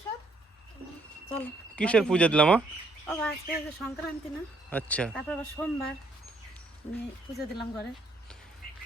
প্রসাদ চলো কিসের পূজা দিলাম ও আজকে সংক্রান্তি না? আচ্ছা। তারপর আবার সোমবার। আমি পুজো দিলাম ঘরে।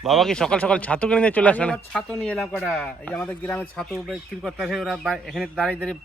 বাবা কি সকাল সকাল ছাতু কিনে চলে আসলেন ছাতু নিয়ে এলাম কটা। এই যে আমাদের গ্রামে ছাতু বিক্রি করতে আসে ওরা এখানে দাঁড়িয়ে দাঁড়িয়ে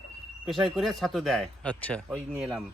পেশাই করে ছাতু দেয়। আচ্ছা। ওই নিয়ে এলাম।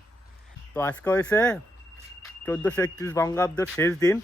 তো আজকে হয়েছে চোদ্দোশো একত্রিশ বঙ্গাব্দের শেষ দিন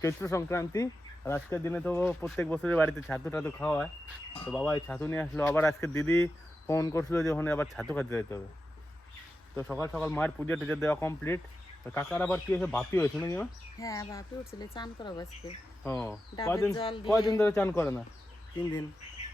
চৈত্র সংক্রান্তি। আর আজকের দিনে তো প্রত্যেক বছরের বাড়িতে ছাতু টাতু খাওয়া হয়। তো বাবা এই ছাতু নিয়ে আসলো। আবার আজকে দিদি ফোন করছিল যে ওখানে আবার ছাতু খেতে যেতে হবে। তো সকাল সকাল মায়ের পুজো টুজো দেওয়া কমপ্লিট কাকার আবার কি হয়েছে? ভাপি হয়েছে মা? হ্যাঁ বাপি উঠছিল চান আজকে। ও কয়দিন কয়দিন ধরে চান করে না? তিন দিন।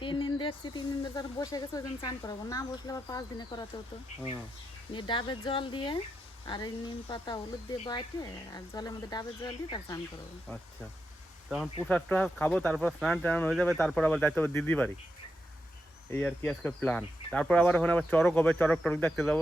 তিন দিন দেখছি তিন দিন ধরে বসে গেছে ওই জন্য চান করাবো। না বসলে আবার পাঁচ দিনে করাতে হতো। হুম। নিয়ে ডাবের জল দিয়ে আর এই নিম পাতা হলুদ দিয়ে বাইটে আর জলের মধ্যে ডাবের জল দিয়ে তার চান করাবো। আচ্ছা। তখন প্রসাদ টসাদ খাব তারপর স্নান টান হয়ে যাবে তারপর আবার যাইতে হবে দিদি বাড়ি। এই আর কি আজকে প্ল্যান তারপর আবার ওখানে আবার চরক হবে চরক টরক দেখতে যাব।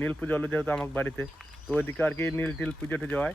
নীল পুজো হলো যেহেতু আমার বাড়িতে। তো ওইদিকে আর কি নীল টিল পুজো টুজো হয়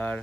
আর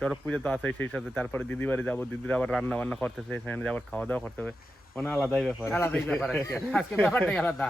চরক পুজো তো আছে সেই সাথে। তারপরে দিদি বাড়ি যাব। দিদির আবার রান্না বান্না করতেছে সেখানে আবার খাওয়া দাওয়া করতে হবে। মানে আলাদাই ব্যাপার। আলাদাই ব্যাপার আজকে। আজকে ব্যাপারটাই আলাদা।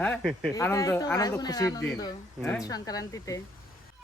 হ্যাঁ? আনন্দ তো আনন্দ খুশির দিন। সংক্রান্তিতে।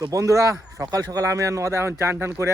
তো বন্ধুরা সকাল সকাল আমি আর নদা এখন চান টান করে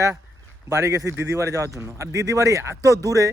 বাড়ি গেছি দিদি বাড়ি যাওয়ার জন্য। আর দিদি বাড়ি এত দূরে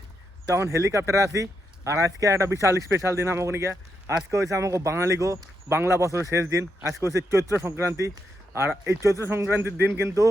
তখন হেলিকপ্টারে আসি আর আজকে একটা বিশাল স্পেশাল দিন আমাকে নিয়ে আজকে হয়েছে আমাকে বাঙালি গো বাংলা বছরের শেষ দিন। আজকে হচ্ছে চৈত্র সংক্রান্তি। আর এই চৈত্র সংক্রান্তির দিন কিন্তু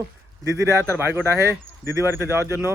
দিদিরা তার ভাইগোটা হে দিদি বাড়িতে যাওয়ার জন্য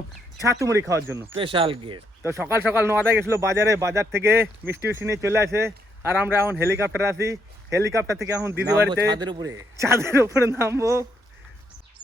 ছাতু মুড়ি খাওয়ার জন্য। স্পেশাল গেট তো সকাল সকাল নদা গেছিল বাজারে বাজার থেকে মিষ্টি মিষ্টি নিয়ে চলে আসে। আর আমরা এখন হেলিকপ্টার আসি হেলিকপ্টার থেকে এখন দিদি বাড়িতে ছাদের উপরে। চাঁদের উপরে নামবো।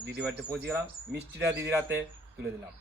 দিদি বাড়িতে পৌঁছে গেলাম মিষ্টিটা দিদির হাতে তুলে দিলাম।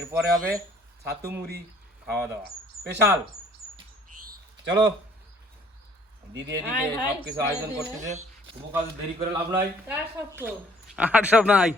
এরপরে হবে ছাতু মুড়ি খাওয়া দাওয়া স্পেশাল। চলো। দিদি এদিকে সব কিছু আয়োজন করতেছে। শুভ কাজ দেরি করে লাভ নাই। আর সব নাই।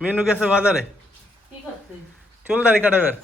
মেনু? গেছে বাজারে। চুল দাড়ি কাটাবের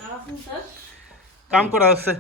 কাম করা হচ্ছে।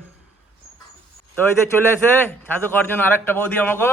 তো এই যে চলে এসে ছাতু করার জন্য আরেকটা বৌদি আমাকে।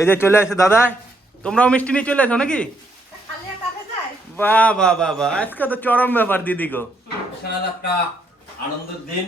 এই যে চলে এসে দাদা তোমরাও মিষ্টি নিয়ে চলে এসো নাকি? বাহ বাহ বাহ বাহ। আজকে তো চরম ব্যাপার দিদি গো। একটা আনন্দের দিন।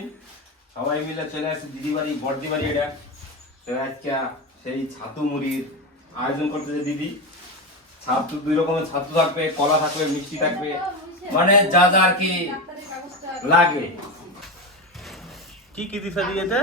সবাই মিলে চলে আসছে দিদি বাড়ি বড়দি বাড়ি এটা। তো আজকে সেই ছাতু মুড়ির আয়োজন করতেছে দিদি। ছাতু দুই রকমের ছাতু থাকবে কলা থাকবে মিষ্টি থাকবে। মানে যা যা আর কি লাগে কি কি দিছে দিয়েছে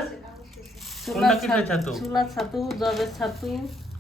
কোনটা কিসের ছাতু? ছোলা ছাতু জবের ছাতু।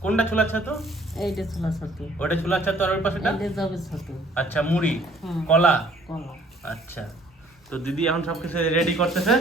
কোনটা ছোলার ছাতু? এইটা ছোলা ছাতু। ওটা ছোলার ছাতু আর ওর পাশেটা? এইটা জবের ছাতু। আচ্ছা মুড়ি। কলা? কলা। আচ্ছা। তো দিদি এখন সব কিছু রেডি করতেছে।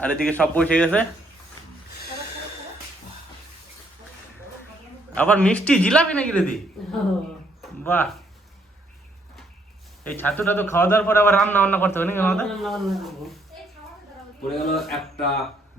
আর এদিকে সব বসে গেছে। আবার মিষ্টি জিলাপি নাকি দিদি? বাহ। এই ছাতুটা তো খাওয়া দাওয়ার পরে আবার রান্না বান্না করতে হবে নাকি আমাদের? পড়ে গেল একটা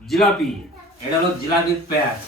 জিলাপি। এটা হলো জিলাপির প্যাঁচ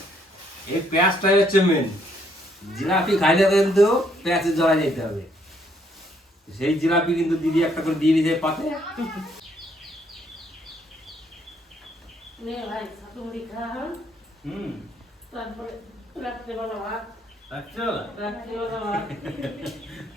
এই প্যাঁচটাই হচ্ছে মেন জিলাপি খাইলে কিন্তু প্যাঁচে জড়া যেতে হবে। সেই জিলাপি কিন্তু দিদি একটা করে দিয়ে দিতে পাতে। নে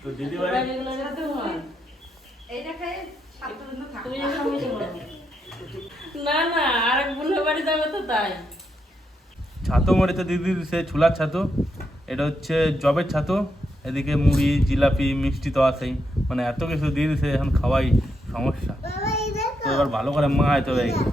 তো দিদি। না? না আরেক বোনের বাড়ি যাবে তো তাই। ছাতু মুড়ি তো দিদি দিছে ছোলার ছাতু। এটা হচ্ছে জবের ছাতু। এদিকে মুড়ি জিলাপি মিষ্টি তো আছেই। মানে এত কিছু দিয়ে দিছে এখন খাওয়াই সমস্যা। তো এবার ভালো করে মা হয়তো এইগুলো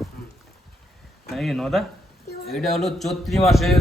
নাকি নদা? এটা হলো চৈত্রি মাসের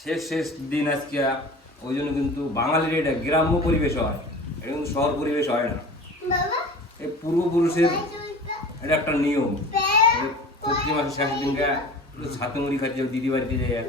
শেষ শেষ দিন আজকে। ওই জন্য কিন্তু বাঙালির এটা গ্রাম্য পরিবেশ হয়। এটা কিন্তু শহর পরিবেশ হয় না। এই পূর্বপুরুষের এটা একটা নিয়ম। চৈত্রী মাসের শেষ দিনটা একটু ছাতু মুড়ি খাচ্ছে দিদি বাড়িতে যায়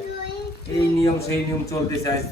এই নিয়ম সেই নিয়ম চলতে চায়।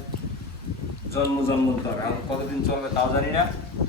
জন্ম জন্মন্তর এখন কতদিন চলবে তাও জানি না।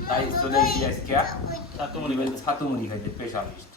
তাই চলে এসেছি আজকে। ছাতু মুড়ি ছাতু মুড়ি খাইতে স্পেশালিস্ট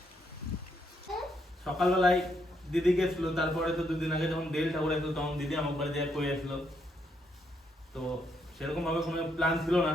সকালবেলায় দিদি গেছিল তারপরে তো দুদিন আগে যখন দেল ঠাকুর আসলো তখন দিদি আমার বাড়ি যায় কই আসলো। তো সেরকম ভাবে কোনো প্ল্যান ছিল না।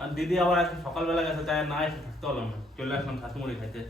আর দিদি আবার আজকে সকালবেলা গেছে তাই না এসে থাকতে পারলাম না। চলে আসলাম ছাতু মুড়ি খাইতে।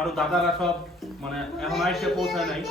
আরও দাদারা সব মানে এখন আইসে পৌঁছায় নাই।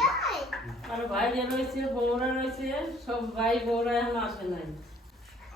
আর ভাই রয়েছে বৌরা রয়েছে সব ভাই বৌরা এখন আসে নাই।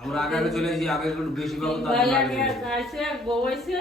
আমরা আগে আগে চলে এসেছি আগে একটু বেশি পাবো ভাই আগে আসে বউ আইছে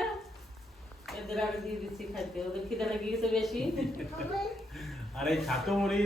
এদের আগে দিয়ে দিচ্ছি খাইতে ওদের খিদে লেগে গেছে বেশি। আর এই ছাতু মুড়ি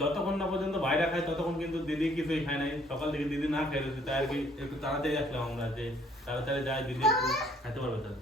যতক্ষণ না পর্যন্ত বাইরে খায় ততক্ষণ কিন্তু দিদি কিছুই খায় নাই। সকাল থেকে দিদি না খেয়ে রয়েছে তাই আর কি একটু তাড়াতাড়ি আসলাম আমরা যে তাড়াতাড়ি যাই দিদি একটু খেতে পারবে তাহলে।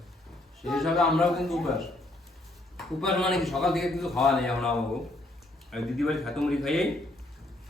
সেই হিসাবে আমরাও কিন্তু উপাস। উপাস মানে কি, সকাল থেকে কিছু খাওয়া নেই আমরা আমাকে। আর দিদি বাড়ি খাতো মুড়ি খাইয়েই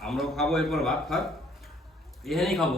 আমরাও খাব, এরপর ভাত ফাত। এখানেই খাব।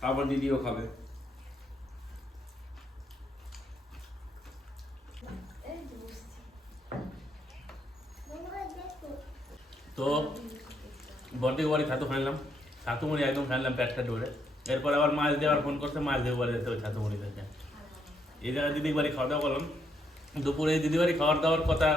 তারপর দিদিও খাবে। তো, বর্দি বাড়ি ছাতু খাইলাম ছাতু মুড়ি একদম খাইলাম পেটটা ডোরে এরপর আবার মাছ দেওয়ার ফোন করছে, মাছ দেবো বাড়ি যেতে হবে ছাতু মুড়ি থেকে। এই জায়গায় দিদি বাড়ি খাওয়া দাওয়া করলাম। দুপুরে এই দিদি খাওয়ার দাওয়ার কথা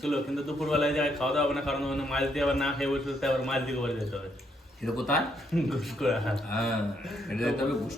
ছিল কিন্তু দুপুরবেলায় জায়গায় খাওয়া দাওয়া হবে না কারণ ওখানে মাছ দিয়ে আবার না খেয়ে বসে আবার মাছ দিকে বাড়ি যেতে হবে। সেটা কোথায়? হ্যাঁ এটা যেতে হবে ঘুষ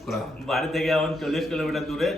বাড়ি থেকে এখন চল্লিশ কিলোমিটার দূরে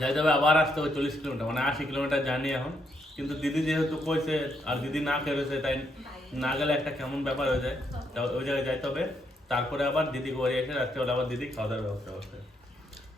যাইতে হবে আবার আসতে হবে চল্লিশ কিলোমিটার মানে আশি কিলোমিটার জার্নি এখন। কিন্তু দিদি যেহেতু কইছে আর দিদি না খেয়েছে তাই না গেলে একটা কেমন ব্যাপার হয়ে যায় তা ওই জায়গায় যাইতে হবে। তারপরে আবার দিদি ঘরে এসে রাত্রেবেলা আবার দিদি খাওয়া দাওয়ার ব্যবস্থা করতে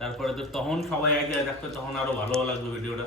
তারপরে তো তখন সবাই এক জায়গায় থাকতো তখন আরও ভালো লাগল ভিডিওটা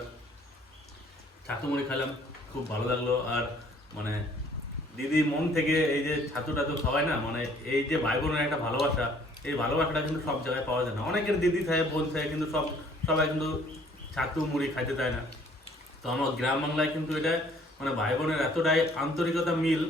ছাতু মুড়ি খেলাম খুব ভালো লাগল। আর মানে দিদি মন থেকে এই যে ছাতু টাতু খাওয়ায় না মানে এই যে ভাই বোনের একটা ভালোবাসা এই ভালোবাসাটা কিন্তু সব জায়গায় পাওয়া যায় না। অনেকের দিদি থাকে বোন থাকে কিন্তু সব সবাই কিন্তু ছাতু মুড়ি খাইতে চায় না। তো আমার গ্রাম বাংলায় কিন্তু এটা মানে ভাই বোনের এতটাই আন্তরিকতা মিল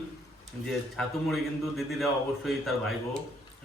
যে ছাতু মুড়ি কিন্তু দিদিরা অবশ্যই তার ভাই বউ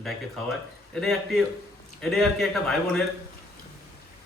ডাকে খাওয়ায়। এটাই একটি এটাই আর কি একটা ভাই বোনের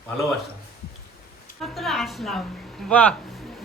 ভালোবাসা আসলাম? বাহ!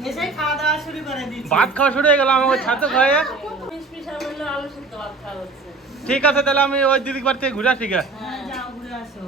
এসে খাওয়া দাওয়া শুরু করে দিচ্ছি ভাত খাওয়া শুরু হয়ে গেল আমাকে ছাতু খাওয়ায় স্পেশাল হলো আলু সিদ্ধ ভাত খাওয়া ঠিক আছে তাহলে আমি ওই দিদির বাড়ি থেকে ঘুরে আসি গা। হ্যাঁ যাও ঘুরে আসো।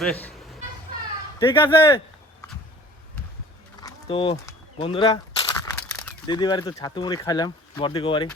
বেশ। ঠিক আছে। তো বন্ধুরা দিদি বাড়ি তো ছাতু মুড়ি খাইলাম বর্দিগো বাড়ি।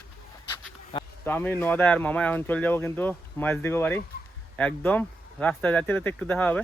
তো আমি নদা আর মামা এখন চলে যাব কিন্তু মাছ দিগো বাড়ি। একদম রাস্তায় যাচ্ছি তো একটু দেখা হবে।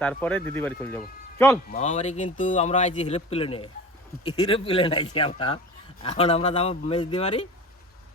তারপরে দিদি বাড়ি চলে যাব। চল। মামা বাড়ি কিন্তু আমরা আইছি হিরোপ প্লেনে হিরোপ প্লেন আইছি আমরা। এখন আমরা যাব মেজদি বাড়ি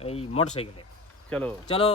এই মোটর সাইকেলে চলো। চলো।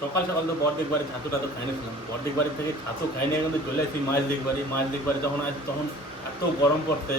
সকাল সকাল তো বর্দিক বাড়ি ছাতু টাতু খাই নিয়েছিলাম বর্দিক বাড়ি থেকে ছাতু খাই নিয়ে কিন্তু চলে আসি মাছ দিক বাড়ি মাছ দিক বাড়ি যখন আসি তখন এত গরম পড়তে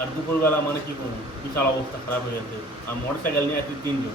আর দুপুরবেলা মানে কি করব? বিশাল অবস্থা, খারাপ হয়ে গেছে আর মোটর সাইকেল নিয়ে আসি তিনজন।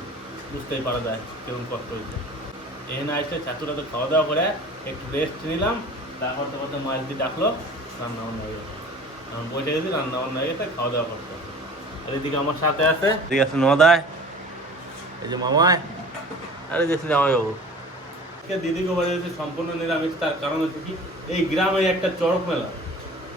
বুঝতেই পারা যায় কেমন কষ্ট হয়েছে। এখানে আসছে ছাতু তো খাওয়া দাওয়া করে, একটু রেস্ট নিলাম, তারপর তো করতে মাছ দিয়ে ডাকলো রান্না বান্না হয়ে গেছে। আমি বসে গেছি, রান্না বান্না হয়ে গেছে, খাওয়া দাওয়া করতে। আর এদিকে আমার সাথে আছে ঠিক আছে নদায় এই যে মামায় আরে দেখছি জামাইবাবু দিদিকে হচ্ছে সম্পূর্ণ নিরামিষ, তার কারণ হচ্ছে কি, এই গ্রামে একটা চড়ক মেলা।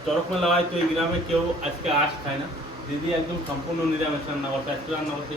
চড়ক মেলা হয় তো এই গ্রামে কেউ আজকে আঁশ খায় না। দিদি একদম সম্পূর্ণ নিরামিষ রান্না করছে আজকে রান্না করছে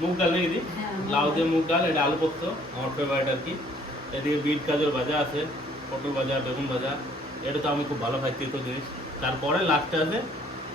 মুগ ডাল নেই দিদি? লাউ দিয়ে মুগ ডাল এটা আলু পোস্ত আমার ফেভারিট আর কি। এদিকে বিট গাজর ভাজা আছে পটল ভাজা বেগুন ভাজা এটা তো আমি খুব ভালো খাই তিতো জিনিস। তারপরে লাস্টে আছে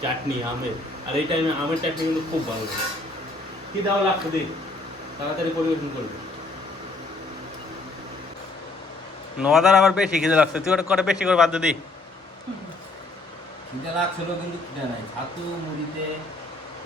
চাটনি আমের। আর এই টাইমে আমের চাটনি কিন্তু খুব ভালো লাগে। কী দেওয়া লাগছে দিই তাড়াতাড়ি পরিবেশন করবে। নদার আবার বেশি খিদে লাগছে। তুই ওটা করে বেশি করে বাদ দিদি খিদে লাগছিল কিন্তু খিদে নাই। ছাতু মুড়িতে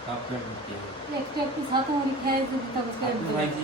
কাপ প্লেট ভর্তি হবে একটু একটু ছাতু মুড়ি খেয়ে যদি তবে ছাতু খাইছি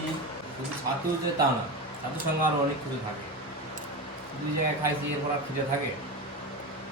শুধু ছাতু যে তা না। ছাতুর সঙ্গে আরও অনেক কিছু থাকে। দুই জায়গায় খাইছি এরপর আর খিদে থাকে।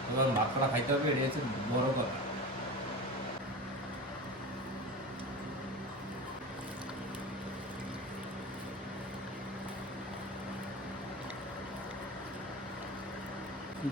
এবং ভাত করা খাইতে হবে এটা হচ্ছে বড় কথা।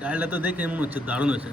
ডালটা তো দেখে মনে হচ্ছে দারুণ হয়েছে।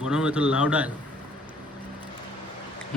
গরমে তো লাউ ডাল।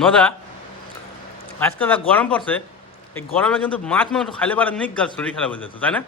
নদা আজকে যা গরম পড়ছে এই গরমে কিন্তু মাছ মাংস খাইলে পারে নিক গাছ শরীর খারাপ হয়ে যেত তাই না।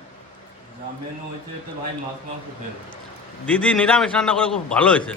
দিদি নিরামিষ রান্না করে খুব ভালো হয়েছে।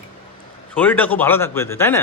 শরীরটা খুব ভালো থাকবে এতে তাই না?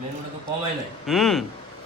মেনুটা তো কমাই নাই। হুম।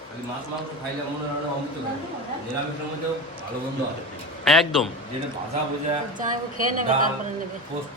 খালি মাছ মাংস খাইলে মনে হয় অমৃত খাই নিরামিষের মধ্যেও ভালো বন্ধ হয় একদম। যেটা ভাজা ভুজা যাই ও খেয়ে নেবে ডাল তারপরে নেবে। পোস্ত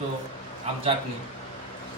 আম চাটনি।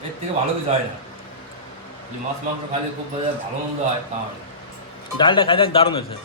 এর থেকে ভালো কিছু হয় না। যে মাছ মাংস খাইলে খুব ভালো মন্দ হয় তা হয়। ডালটা খাইতে দারুণ হয়েছে।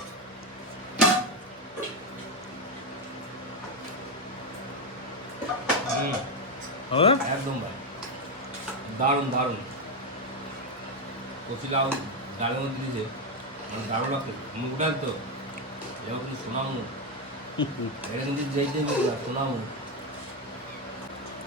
হুম। একদম ভাই। দারুণ দারুণ। কচি লাউ ডালের মধ্যে দিয়েছে মানে দারুণ লাগছে। মুগ ডাল তো এও কিন্তু সোনা মুখ এটা কিন্তু যেইটাই শোনাবো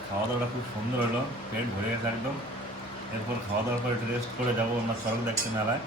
খাওয়া দাওয়াটা খুব সুন্দর হলো পেট ভরে গেছে একদম। এরপর খাওয়া দাওয়ার পরে রেস্ট করে যাব আমরা সড়ক দেখতে মেলায়।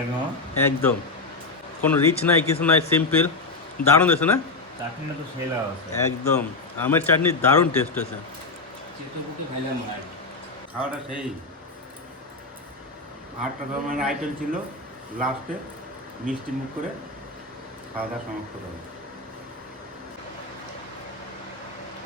একদম একদম। কোনো রিচ নাই কিছু নাই সিম্পল দারুণ হয়েছে না? চাটনিটা তো সেই একদম। আমের চাটনির দারুণ টেস্ট হয়েছে। খাওয়াটা সেই। আটটা ধরনের আইটেম ছিল লাস্টে মিষ্টি মুখ করে খাওয়া দাওয়া সমাপ্ত করে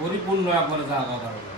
পরিপূর্ণ একবারে যা কথা হলো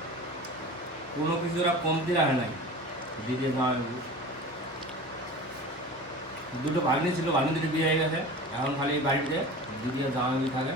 কোনো কিছু ওরা কমতি রাখে নাই। দিদি জামাইবাবু দুটো ভাগ্নি ছিল ভাগ্নি দুটো বিয়ে হয়ে গেছে। এখন খালি বাড়িতে। দিদি আর জামাইবাবু থাকে।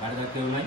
বাড়িতে আর কেউ নাই।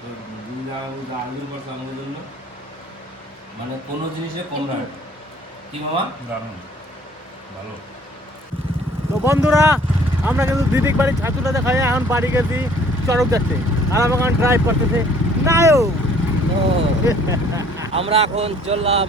তো দিদি জামাইবাবু যা আয়োজন করছে আমাদের জন্য। মানে কোনো জিনিসে কম রাখে কি মামা? দারুণ। ভালো। তো বন্ধুরা আমরা কিন্তু দিদির বাড়ির ছাতুটা দেখাই। এখন বাড়ি গেছি। চড়ক যাচ্ছে, আর এখন ড্রাইভ করতেছে। নাও আমরা এখন চললাম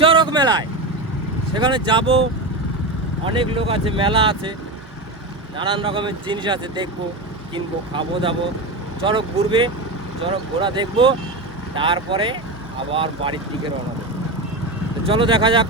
চরক মেলায়। সেখানে যাব, অনেক লোক আছে, মেলা আছে, নানান রকমের জিনিস আছে, দেখব, কিনবো, খাব, দাবো। চরক ঘুরবে চরক ঘোরা দেখব, তারপরে আবার বাড়ির দিকে রওনা দেবো। তো চলো দেখা যাক,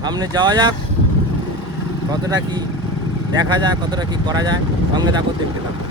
সামনে যাওয়া যাক, কতটা কি দেখা যায়, কতটা কি করা যায়, সঙ্গে থাকো, দেখতে থাকো।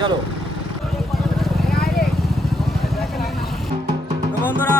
চলো। বন্ধুরা